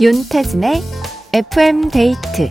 윤태진의 FM 데이트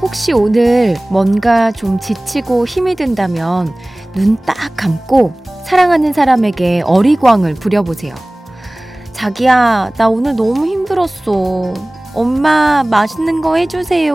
혹시 오늘 뭔가 좀 지치고 힘이 든다면 눈 딱 감고 사랑하는 사람에게 어리광을 부려보세요. 자기야, 나 오늘 너무 힘들었어. 엄마, 맛있는 거 해주세요.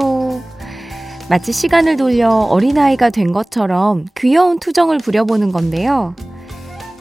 마치 시간을 돌려 어린아이가 된 것처럼 귀여운 투정을 부려보는 건데요.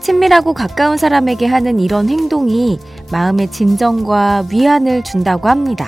친밀하고 가까운 사람에게 하는 이런 행동이 마음의 진정과 위안을 준다고 합니다.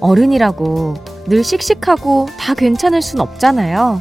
어른이라고 늘 씩씩하고 다 괜찮을 순 없잖아요.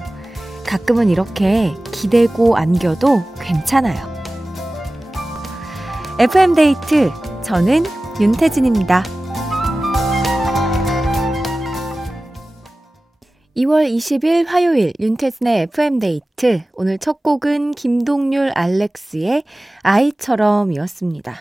가끔은 이렇게 기대고 안겨도 괜찮아요. FM데이트, 저는 윤태진입니다. 2월 20일 화요일 윤태진의 FM데이트. 오늘 첫 곡은 김동률 알렉스의 아이처럼이었습니다.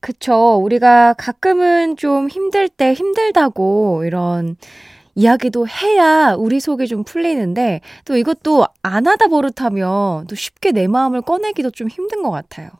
그쵸. 우리가 가끔은 좀 힘들 때 힘들다고 이런 이야기도 해야 우리 속이 좀 풀리는데 또 이것도 안 하다 버릇하면 또 쉽게 내 마음을 꺼내기도 좀 힘든 것 같아요.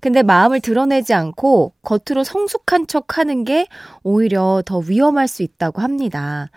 근데 마음을 드러내지 않고 겉으로 성숙한 척 하는 게 오히려 더 위험할 수 있다고 합니다.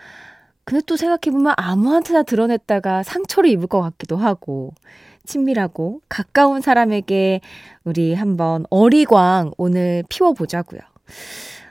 근데 또 생각해보면 아무한테나 드러냈다가 상처를 입을 것 같기도 하고, 친밀하고 가까운 사람에게 우리 한번 어리광 오늘 피워보자고요.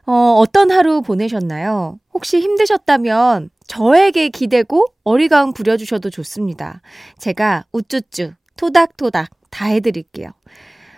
어, 어떤 하루 보내셨나요? 혹시 힘드셨다면 저에게 기대고 어리광 부려주셔도 좋습니다. 제가 우쭈쭈, 토닥토닥 다 해드릴게요.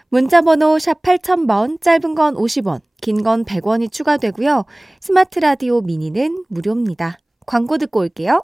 문자번호 샵 8000번, 짧은 건 50원, 긴 건 100원이 추가되고요. 스마트 라디오 미니는 무료입니다. 광고 듣고 올게요.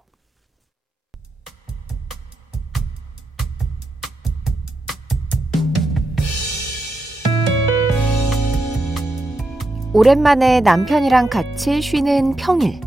오랜만에 남편이랑 같이 쉬는 평일.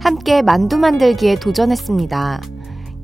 함께 만두 만들기에 도전했습니다.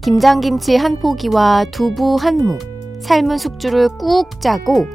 김장김치 한 포기와 두부 한 모, 삶은 숙주를 꾹 짜고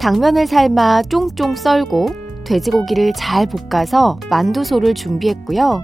당면을 삶아 쫑쫑 썰고 돼지고기를 잘 볶아서 만두소를 준비했고요.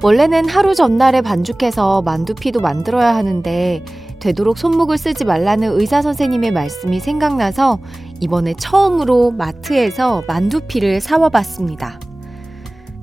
원래는 하루 전날에 반죽해서 만두피도 만들어야 하는데 되도록 손목을 쓰지 말라는 의사 선생님의 말씀이 생각나서 이번에 처음으로 마트에서 만두피를 사와 봤습니다.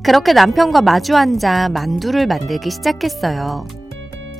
그렇게 남편과 마주 앉아 만두를 만들기 시작했어요.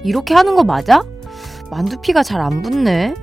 이렇게 하는 거 맞아? 만두피가 잘 안 붙네.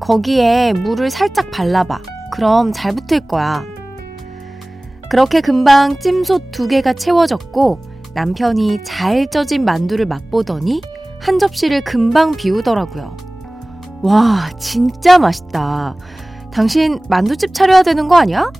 거기에 물을 살짝 발라봐. 그럼 잘 붙을 거야. 그렇게 금방 찜솥 두 개가 채워졌고 남편이 잘 쪄진 만두를 맛보더니 한 접시를 금방 비우더라고요. 와, 진짜 맛있다. 당신 만두집 차려야 되는 거 아니야?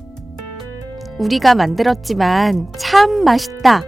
우리가 만들었지만 참 맛있다.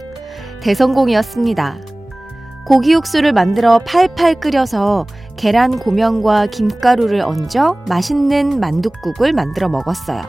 대성공이었습니다. 고기 육수를 만들어 팔팔 끓여서 계란 고명과 김가루를 얹어 맛있는 만둣국을 만들어 먹었어요.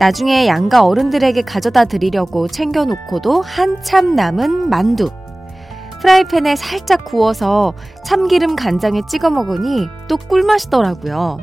나중에 양가 어른들에게 가져다 드리려고 챙겨놓고도 한참 남은 만두. 프라이팬에 살짝 구워서 참기름 간장에 찍어 먹으니 또 꿀맛이더라고요.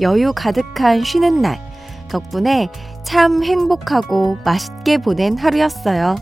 여유 가득한 쉬는 날. 덕분에 참 행복하고 맛있게 보낸 하루였어요.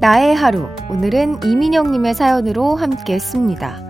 나의 하루. 오늘은 이민영님의 사연으로 함께 했습니다.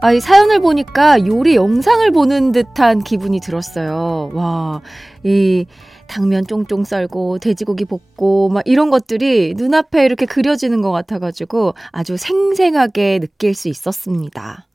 아, 이 사연을 보니까 요리 영상을 보는 듯한 기분이 들었어요. 와, 이 당면 쫑쫑 썰고 돼지고기 볶고 막 이런 것들이 눈앞에 이렇게 그려지는 것 같아가지고 아주 생생하게 느낄 수 있었습니다.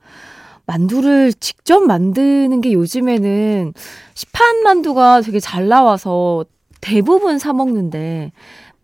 만두를 직접 만드는 게 요즘에는 시판 만두가 되게 잘 나와서 대부분 사 먹는데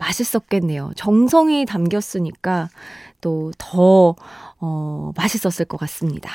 맛있었겠네요. 정성이 담겼으니까 또 더, 어, 맛있었을 것 같습니다.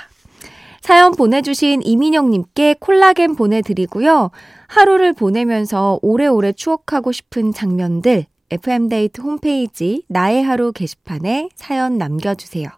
사연 보내주신 이민영님께 콜라겐 보내드리고요. 하루를 보내면서 오래오래 추억하고 싶은 장면들 FM데이트 홈페이지 나의 하루 게시판에 사연 남겨주세요.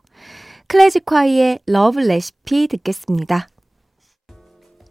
클래지콰이의 Love Recipe 듣겠습니다.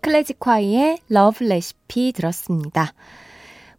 클래지콰이의 Love Recipe 들었습니다.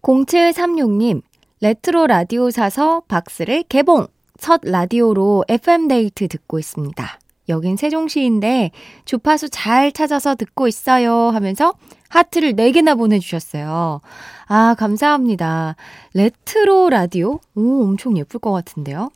0736님, 레트로 라디오 사서 박스를 개봉! 첫 라디오로 FM데이트 듣고 있습니다. 여긴 세종시인데 주파수 잘 찾아서 듣고 있어요 하면서 하트를 4개나 보내주셨어요. 아, 감사합니다. 레트로 라디오? 오, 엄청 예쁠 것 같은데요.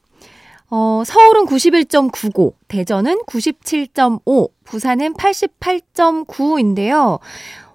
어, 서울은 91.95, 대전은 97.5, 부산은 88.9인데요.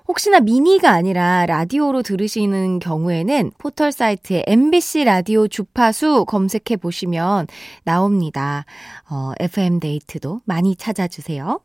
혹시나 미니가 아니라 라디오로 들으시는 경우에는 포털 사이트에 MBC 라디오 주파수 검색해 보시면 나옵니다. 어, FM 데이트도 많이 찾아주세요.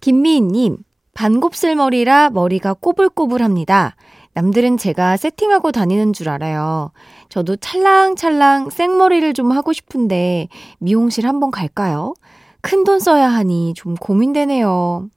김미희님, 반곱슬머리라 머리가 꼬불꼬불합니다. 남들은 제가 세팅하고 다니는 줄 알아요. 저도 찰랑찰랑 생머리를 좀 하고 싶은데 미용실 한번 갈까요? 큰 돈 써야 하니 좀 고민되네요.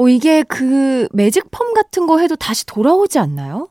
어, 이게 그 매직 펌 같은 거 해도 다시 돌아오지 않나요?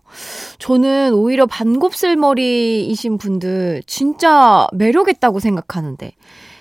저는 오히려 반곱슬머리이신 분들 진짜 매력있다고 생각하는데.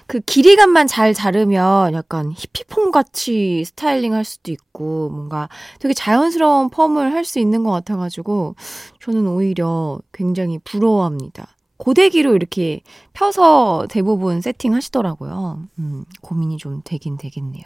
그 길이감만 잘 자르면 약간 히피폼 같이 스타일링 할 수도 있고 뭔가 되게 자연스러운 펌을 할 수 있는 것 같아가지고 저는 오히려 굉장히 부러워합니다. 고데기로 이렇게 펴서 대부분 세팅 하시더라고요. 음, 고민이 좀 되긴 되겠네요.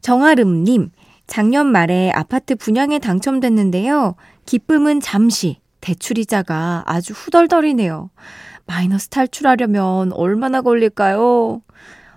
정아름님, 작년 말에 아파트 분양에 당첨됐는데요. 기쁨은 잠시, 대출이자가 아주 후덜덜이네요. 마이너스 탈출하려면 얼마나 걸릴까요?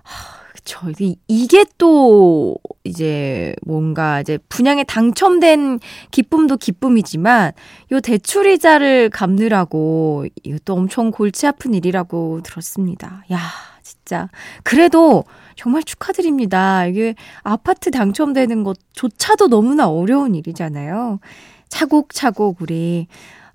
하, 그쵸. 이게 또, 이제, 뭔가, 이제, 분양에 당첨된 기쁨도 기쁨이지만, 요 대출이자를 갚느라고, 이것도 엄청 골치 아픈 일이라고 들었습니다. 야 진짜. 그래도, 정말 축하드립니다. 이게 아파트 당첨되는 것조차도 너무나 어려운 일이잖아요. 차곡차곡 우리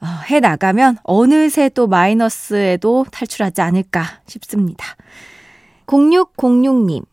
어, 해 나가면 어느새 또 마이너스에도 탈출하지 않을까 싶습니다. 0606님.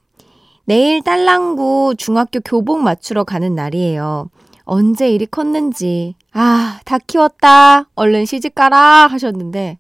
내일 딸랑구 중학교 교복 맞추러 가는 날이에요. 언제 일이 컸는지. 아, 다 키웠다. 얼른 시집 가라. 하셨는데,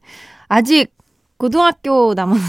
아직 고등학교 남았는데.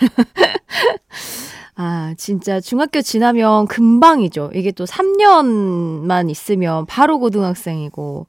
아, 진짜 중학교 지나면 금방이죠. 이게 또 3년만 있으면 바로 고등학생이고,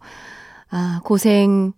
아, 고생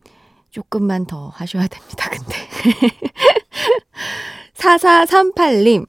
조금만 더 하셔야 됩니다, 근데. 4438님,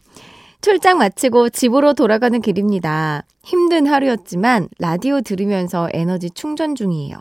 출장 마치고 집으로 돌아가는 길입니다. 힘든 하루였지만 라디오 들으면서 에너지 충전 중이에요.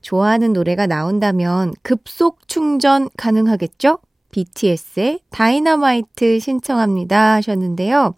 좋아하는 노래가 나온다면 급속 충전 가능하겠죠? BTS의 다이너마이트 신청합니다 하셨는데요.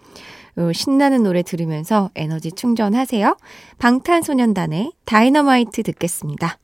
신나는 노래 들으면서 에너지 충전하세요. 방탄소년단의 다이너마이트 듣겠습니다.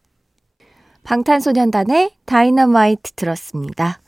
방탄소년단의 다이너마이트 들었습니다.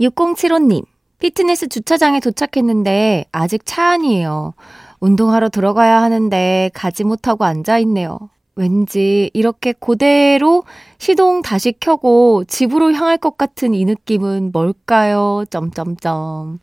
6075님, 피트니스 주차장에 도착했는데 아직 차 안이에요. 운동하러 들어가야 하는데 가지 못하고 앉아있네요. 왠지 이렇게 그대로 시동 다시 켜고 집으로 향할 것 같은 이 느낌은 뭘까요? 점점점.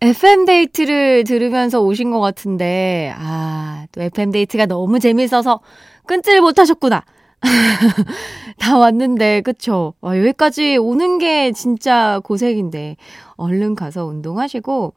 FM데이트를 들으면서 오신 것 같은데, 아, 또 FM데이트가 너무 재밌어서 끊질 못하셨구나. 다 왔는데, 그쵸? 와, 여기까지 오는 게 진짜 고생인데, 얼른 가서 운동하시고,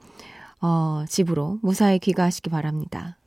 어, 집으로 무사히 귀가하시기 바랍니다.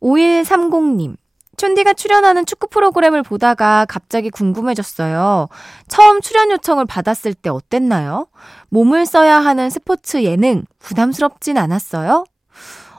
5130님. 촌디가 출연하는 축구 프로그램을 보다가 갑자기 궁금해졌어요. 처음 출연 요청을 받았을 때 어땠나요? 몸을 써야 하는 스포츠 예능 부담스럽진 않았어요?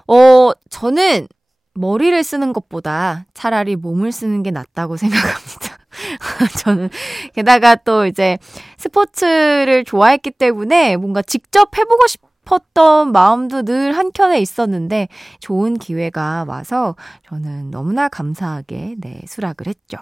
어, 저는 머리를 쓰는 것보다 차라리 몸을 쓰는 게 낫다고 생각합니다. 저는 게다가 또 이제 스포츠를 좋아했기 때문에 뭔가 직접 해보고 싶 싶었던 마음도 늘 한켠에 있었는데 좋은 기회가 와서 저는 너무나 감사하게 네, 수락을 했죠.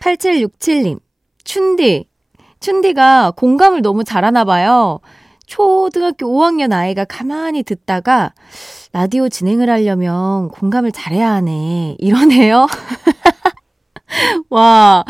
8767님, 춘디. 춘디가 공감을 너무 잘하나 봐요. 초등학교 5학년 아이가 가만히 듣다가 라디오 진행을 하려면 공감을 잘해야 하네. 이러네요. 와,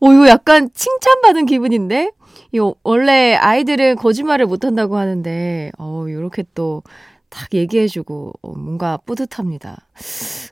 오, 이거 약간 칭찬받은 기분인데? 이 원래 아이들은 거짓말을 못 한다고 하는데, 어, 요렇게 또, 딱 얘기해주고, 어, 뭔가 뿌듯합니다.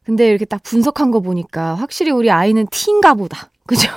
근데 이렇게 딱 분석한 거 보니까, 확실히 우리 아이는 T인가 보다. 그죠?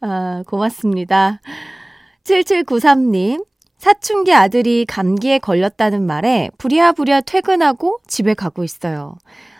아, 고맙습니다. 7793님, 사춘기 아들이 감기에 걸렸다는 말에 부랴부랴 퇴근하고 집에 가고 있어요.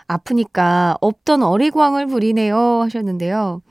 아프니까 없던 어리광을 부리네요 하셨는데요.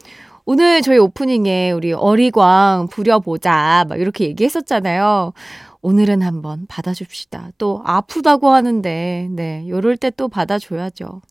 오늘 저희 오프닝에 우리 어리광 부려보자 막 이렇게 얘기했었잖아요. 오늘은 한번 받아줍시다. 또 아프다고 하는데, 네, 요럴 때 또 받아줘야죠.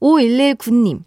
5119님,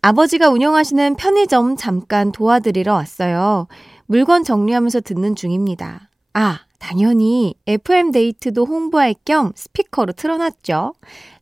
아버지가 운영하시는 편의점 잠깐 도와드리러 왔어요. 물건 정리하면서 듣는 중입니다. 아, 당연히 FM데이트도 홍보할 겸 스피커로 틀어놨죠.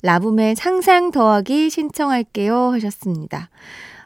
라붐의 상상 더하기 신청할게요 하셨습니다.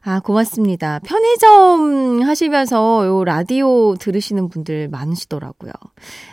아, 고맙습니다. 편의점 하시면서 요 라디오 들으시는 분들 많으시더라고요.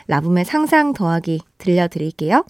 라붐의 상상 더하기 들려드릴게요.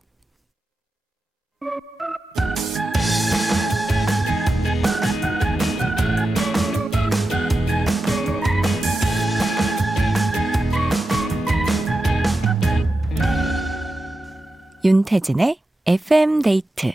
윤태진의 FM 데이트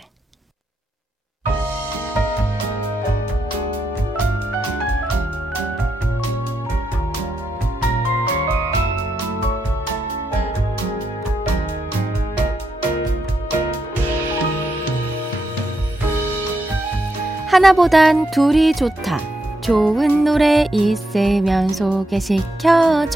하나보단 둘이 좋다. 좋은 노래 있으면 소개시켜줘.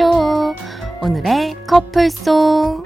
오늘의 커플송.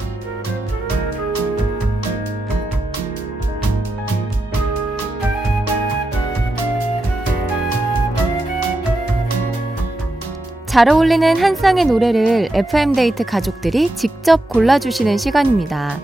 잘 어울리는 한 쌍의 노래를 FM데이트 가족들이 직접 골라주시는 시간입니다.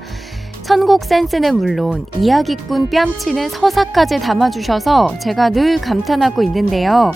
선곡 센스는 물론 이야기꾼 뺨치는 서사까지 담아주셔서 제가 늘 감탄하고 있는데요.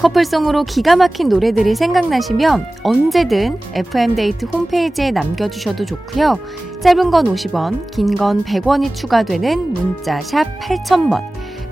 커플송으로 기가 막힌 노래들이 생각나시면 언제든 FM데이트 홈페이지에 남겨주셔도 좋고요. 짧은 건 50원, 긴 건 100원이 추가되는 문자 샵 8000번,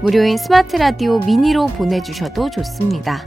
무료인 스마트 라디오 미니로 보내주셔도 좋습니다.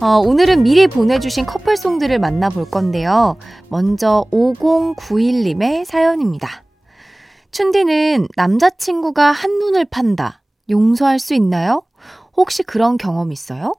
어, 오늘은 미리 보내주신 커플송들을 만나볼 건데요. 먼저 5091님의 사연입니다. 춘디는 남자친구가 한눈을 판다. 용서할 수 있나요? 혹시 그런 경험 있어요?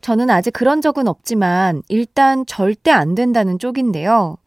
저는 아직 그런 적은 없지만 일단 절대 안 된다는 쪽인데요.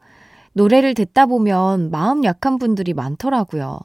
노래를 듣다 보면 마음 약한 분들이 많더라고요.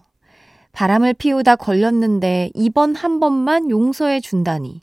바람을 피우다 걸렸는데 이번 한 번만 용서해 준다니.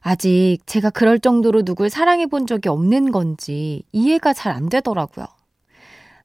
아직 제가 그럴 정도로 누굴 사랑해 본 적이 없는 건지 이해가 잘 안 되더라고요.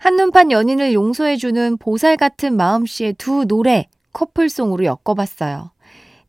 한눈판 연인을 용서해주는 보살 같은 마음씨의 두 노래 커플송으로 엮어봤어요.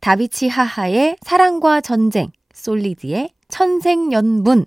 다비치 하하의 사랑과 전쟁, 솔리드의 천생연분.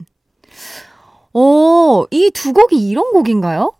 오, 이두 곡이 이런 곡인가요?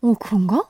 어, 그런가?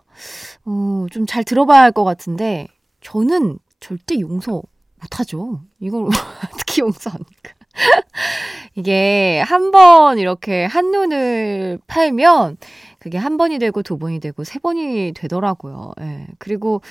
어, 좀 잘 들어봐야 할 것 같은데, 저는 절대 용서 못하죠. 이걸 어떻게 용서합니까? 이게 한 번 이렇게 한눈을 팔면 그게 한 번이 되고 두 번이 되고 세 번이 되더라고요. 예. 그리고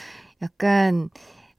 약간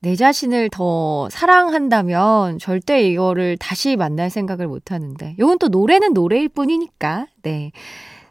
내 자신을 더 사랑한다면 절대 이거를 다시 만날 생각을 못 하는데, 요건 또 노래는 노래일 뿐이니까, 네.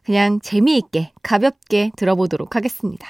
그냥 재미있게, 가볍게 들어보도록 하겠습니다.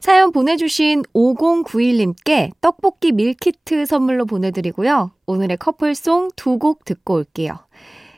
사연 보내주신 5091님께 떡볶이 밀키트 선물로 보내드리고요. 오늘의 커플송 두 곡 듣고 올게요.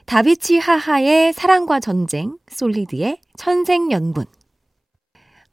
다비치 하하의 사랑과 전쟁, 솔리드의 천생연분.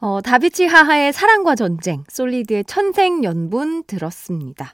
어, 다비치 하하의 사랑과 전쟁, 솔리드의 천생연분 들었습니다.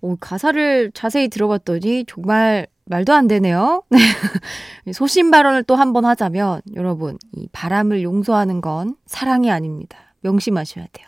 오, 가사를 자세히 들어봤더니 정말 말도 안 되네요. 소신 발언을 또 한 번 하자면, 여러분, 이 바람을 용서하는 건 사랑이 아닙니다. 명심하셔야 돼요.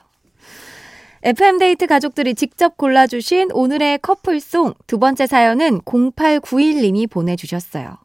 FM데이트 가족들이 직접 골라주신 오늘의 커플송 두 번째 사연은 0891님이 보내주셨어요.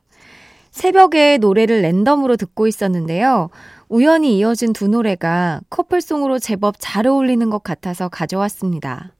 새벽에 노래를 랜덤으로 듣고 있었는데요. 우연히 이어진 두 노래가 커플송으로 제법 잘 어울리는 것 같아서 가져왔습니다.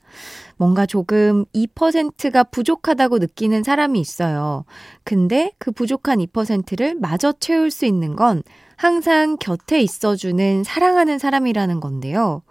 뭔가 조금 2%가 부족하다고 느끼는 사람이 있어요. 근데 그 부족한 2%를 마저 채울 수 있는 건 항상 곁에 있어주는 사랑하는 사람이라는 건데요.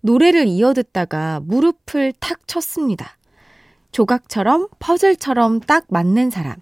노래를 이어 듣다가 무릎을 탁 쳤습니다. 조각처럼 퍼즐처럼 딱 맞는 사람.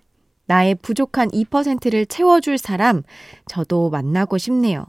나의 부족한 2%를 채워줄 사람, 저도 만나고 싶네요.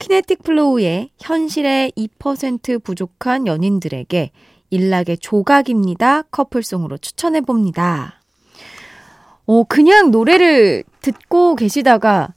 키네틱 플로우의 현실의 2% 부족한 연인들에게 일락의 조각입니다. 커플송으로 추천해봅니다. 어, 그냥 노래를 듣고 계시다가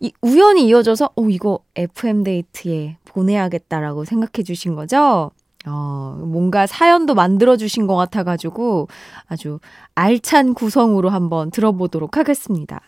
이, 우연히 이어져서, 어, 이거 FM데이트에 보내야겠다라고 생각해 주신 거죠? 어, 뭔가 사연도 만들어 주신 것 같아 가지고 아주 알찬 구성으로 한번 들어보도록 하겠습니다.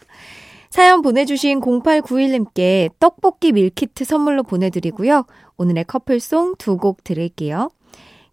사연 보내주신 0891님께 떡볶이 밀키트 선물로 보내드리고요. 오늘의 커플송 두 곡 들을게요.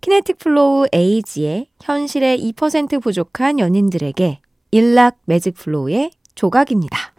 키네틱 플로우 에이지의 현실의 2% 부족한 연인들에게 일락 매직 플로우의 조각입니다.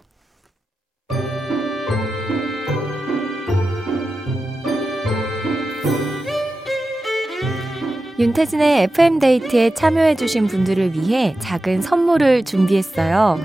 윤태진의 FM데이트에 참여해주신 분들을 위해 작은 선물을 준비했어요.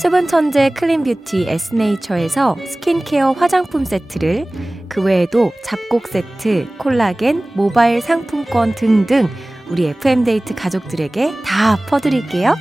수분 천재 clean beauty 에스네이처에서 스킨케어 화장품 세트를 그 외에도 잡곡 세트, 콜라겐, 모바일 상품권 등등 우리 FM데이트 가족들에게 다 퍼드릴게요.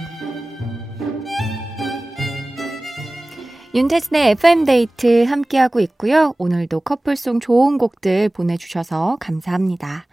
윤태진의 FM데이트 함께하고 있고요. 오늘도 커플송 좋은 곡들 보내주셔서 감사합니다.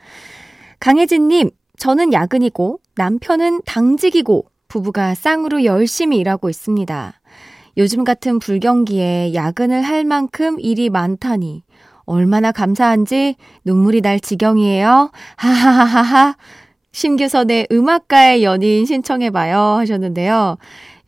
강혜진님, 저는 야근이고 남편은 당직이고 부부가 쌍으로 열심히 일하고 있습니다. 요즘 같은 불경기에 야근을 할 만큼 일이 많다니 얼마나 감사한지 눈물이 날 지경이에요. 하하하하. 심규선의 음악가의 연인 신청해봐요 하셨는데요.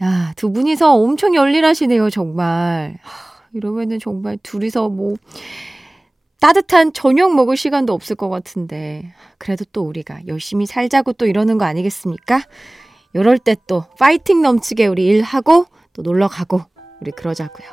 야, 두 분이서 엄청 열일하시네요, 정말. 이러면은 정말 둘이서 뭐, 따뜻한 저녁 먹을 시간도 없을 것 같은데. 그래도 또 우리가 열심히 살자고 또 이러는 거 아니겠습니까? 이럴 때 또 파이팅 넘치게 우리 일하고 또 놀러 가고 우리 그러자고요.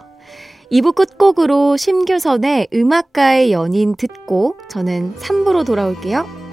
2부 끝곡으로 심규선의 음악가의 연인 듣고 저는 3부로 돌아올게요.